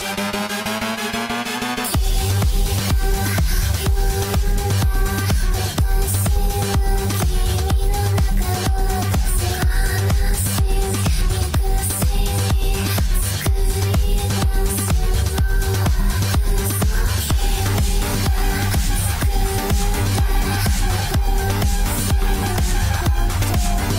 you